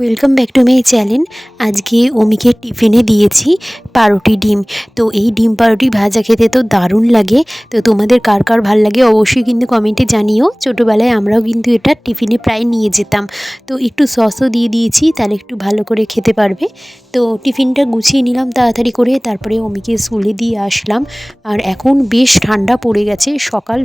Welcome back to my channel আজকে অমিকে টিফিনে দিয়েছি পাউরুটি ডিম। তো এই ডিম পাউরুটি ভাজা খেতে তো দারুণ লাগে। তো তোমাদের কার কার ভালো লাগে অবশ্যই কিন্তু কমেন্টে জানিও। ছোটোবেলায় আমরাও কিন্তু এটা টিফিনে প্রায় নিয়ে যেতাম। তো একটু সসও দিয়ে দিয়েছি, তাহলে একটু ভালো করে খেতে পারবে। তো টিফিনটা গুছিয়ে নিলাম তাড়াতাড়ি করে, তারপরে অমিকে স্কুলে দিয়ে আসলাম। আর এখন বেশ ঠান্ডা পড়ে গেছে, সকাল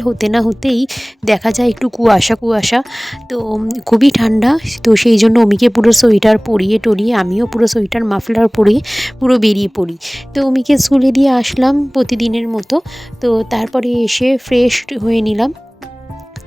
হতে না হতেই দেখা যায় একটু কুয়াশা কুয়াশা। তো খুবই ঠান্ডা, তো সেই জন্য অমিকে পুরো সোয়েটার পরিয়ে টরিয়ে আমিও পুরো সোয়েটার মাফলার পরিয়ে পুরো বেরিয়ে পড়ি। তো অমিকে স্কুলে দিয়ে আসলাম প্রতিদিনের মতো। তো তারপরে এসে ফ্রেশ হয়ে নিলাম।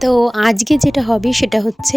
তো আজকে যেটা হবে সেটা হচ্ছে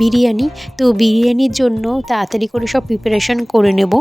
বিরিয়ানি। তো বিরিয়ানির জন্য তাড়াতাড়ি করে সব প্রিপারেশন করে নেব।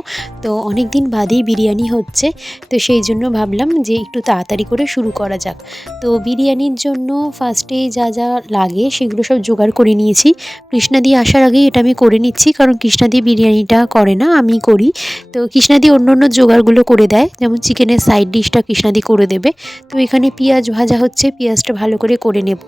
তো অনেক দিন বাদেই বিরিয়ানি হচ্ছে, তো সেই জন্য ভাবলাম যে একটু তাড়াতাড়ি করে শুরু করা যাক। তো বিরিয়ানির জন্য ফার্স্টে যা যা লাগে সেগুলো সব জোগাড় করে নিয়েছি। কৃষ্ণাদি আসার আগেই এটা আমি করে নিচ্ছি, কারণ কৃষ্ণাদি বিরিয়ানিটা করে না, আমি করি। তো কৃষ্ণাদি অন্য অন্য জোগাড়গুলো করে দেয়, যেমন চিকেনের সাইড ডিশটা কৃষ্ণাদি করে দেবে। তো এখানে পেঁয়াজ ভাজা হচ্ছে, পেঁয়াজটা ভালো করে করে নেব।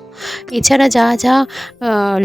এছাড়া যা যা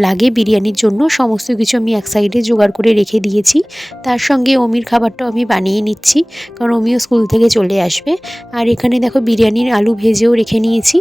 লাগে বিরিয়ানির জন্য, সমস্ত কিছু আমি এক সাইডে জোগাড় করে রেখে দিয়েছি। তার সঙ্গে অমির খাবারটাও আমি বানিয়ে নিচ্ছি, কারণ অমিও স্কুল থেকে চলে আসবে। আর এখানে দেখো বিরিয়ানির আলু ভেজেও রেখে নিয়েছি।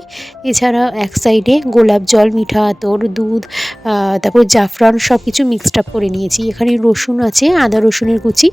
এছাড়া এক সাইডে গোলাপ জল, মিঠা আতর, দুধ তারপর জাফরান সব কিছু মিক্সড আপ করে নিয়েছি। এখানে রসুন আছে, আদা রসুনের কুচি,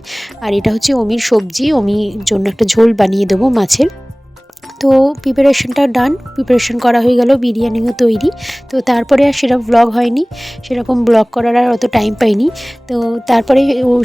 আর এটা হচ্ছে অমির সবজি। অমির জন্য একটা ঝোল বানিয়ে দেবো মাছের। তো প্রিপারেশনটা ডান প্রিপারেশন করা হয়ে গেল, বিরিয়ানিও তৈরি। তো তারপরে আর সেরকম ব্লগ হয়নি, সেরকম ব্লগ করার আর অত টাইম পাইনি। তো তারপরে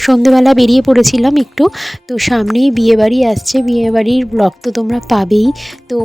সন্ধেবেলা বেরিয়ে পড়েছিলাম একটু, তো সামনেই বিয়েবাড়ি আসছে, বিয়েবাড়ির ব্লগ তো তোমরা পাবেই। তো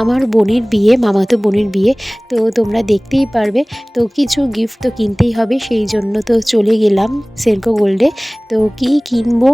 আমার বোনের বিয়ে, মামাতো বোনের বিয়ে, তো তোমরা দেখতেই পারবে। তো কিছু গিফট তো কিনতেই হবে, সেই জন্য তো চলে গেলাম সেনকো গোল্ডে তো কী কিনবো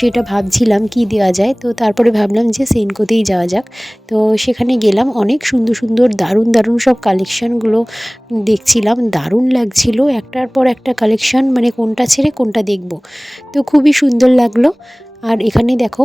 সেটা ভাবছিলাম কি দেওয়া যায়, তো তারপরে ভাবলাম যে সেনকোতেই যাওয়া যাক। তো সেখানে গেলাম, অনেক সুন্দর সুন্দর, দারুণ দারুণ সব কালেকশানগুলো দেখছিলাম। দারুণ লাগছিল, একটার পর একটা কালেকশান মানে কোনটা ছেড়ে কোনটা দেখব। তো খুবই সুন্দর লাগল। আর এখানে দেখো,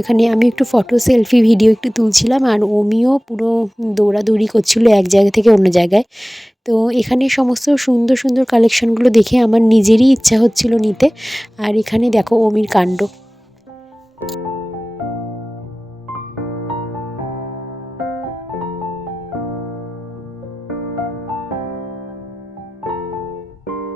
এখানে আমি একটু ফটো সেলফি ভিডিও একটু তুলছিলাম, আর ওমিও পুরো দৌড়াদৌড়ি করছিল এক জায়গা থেকে অন্য জায়গায়। তো এখানে সমস্ত সুন্দর সুন্দর কালেকশানগুলো দেখে আমার নিজেরই ইচ্ছা হচ্ছিল নিতে। আর এখানে দেখো ওমির কাণ্ড।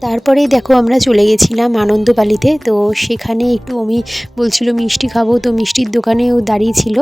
তারপরে দেখো আমরা চলে গেছিলাম আনন্দবালিতে, তো সেখানে একটু আমি বলছিল মিষ্টি খাব, তো মিষ্টির দোকানেও দাঁড়িয়েছিল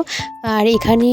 আর এখানে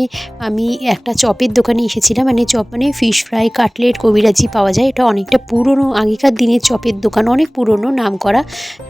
আমি একটা চপের দোকানে এসেছিলাম মানে চপ মানে ফিশ ফ্রাই কাটলেট কবিরাজি পাওয়া যায়। এটা অনেকটা পুরনো, আগেকার দিনের চপের দোকান, অনেক পুরনো নাম করা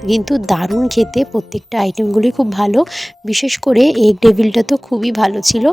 কিন্তু দারুণ খেতে। প্রত্যেকটা আইটেমগুলি খুব ভালো। বিশেষ করে এগ ডেভিলটা তো খুবই ভালো ছিল।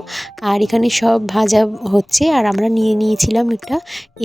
আর এখানে সব ভাজা হচ্ছে, আর আমরা নিয়ে নিয়েছিলাম একটা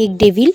এগ ডেভিল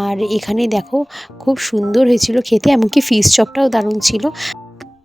আর এখানে দেখো, খুব সুন্দর হয়েছিল খেতে, এমনকি ফিশ চপটাও দারুণ ছিল।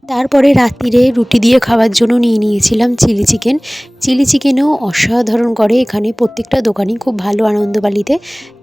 তারপরে রাত্রিরে রুটি দিয়ে খাওয়ার জন্য নিয়ে নিয়েছিলাম চিলি চিকেন। চিলি চিকেনও অসাধারণ করে এখানে। প্রত্যেকটা দোকানই খুব ভালো আনন্দবালিতে।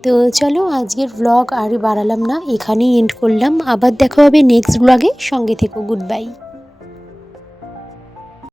তো চলো আজকের ব্লগ আর বাড়ালাম না, এখানেই এন্ড করলাম। আবার দেখা হবে নেক্সট ব্লগে সঙ্গে থেকো গুড বাই